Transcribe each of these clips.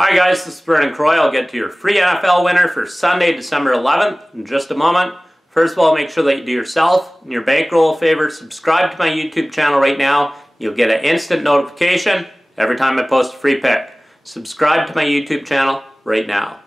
Hi guys, this is Vernon Croy. I'll get to your free NFL winner for Sunday, December 11th in just a moment. First of all, make sure that you do yourself and your bankroll a favor. Subscribe to my YouTube channel right now. You'll get an instant notification every time I post a free pick. Subscribe to my YouTube channel right now.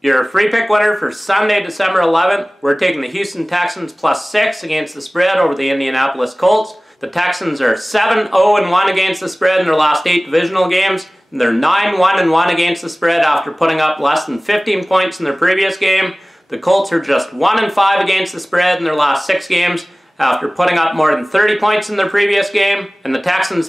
Your free pick winner for Sunday, December 11th, we're taking the Houston Texans plus 6 against the spread over the Indianapolis Colts. The Texans are 7-0-1 against the spread in their last 8 divisional games. They're 9-1 and 1 against the spread after putting up less than 15 points in their previous game. The Colts are just 1 and 5 against the spread in their last 6 games after putting up more than 30 points in their previous game. And the Texans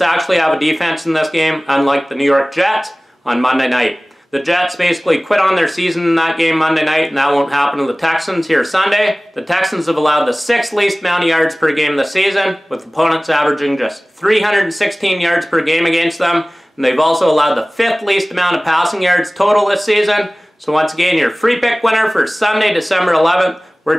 actually have a defense in this game, unlike the New York Jets on Monday night. The Jets basically quit on their season in that game Monday night, and that won't happen to the Texans here Sunday. The Texans have allowed the sixth least amount of yards per game this season, with opponents averaging just 316 yards per game against them. And they've also allowed the fifth least amount of passing yards total this season. So once again, your free pick winner for Sunday, December 11th, we're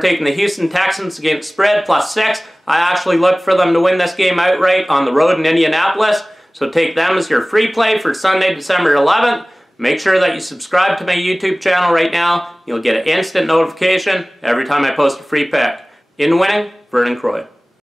taking the Houston Texans against spread plus six. I actually look for them to win this game outright on the road in Indianapolis. So take them as your free play for Sunday, December 11th. Make sure that you subscribe to my YouTube channel right now. You'll get an instant notification every time I post a free pick. In winning, Vernon Croy.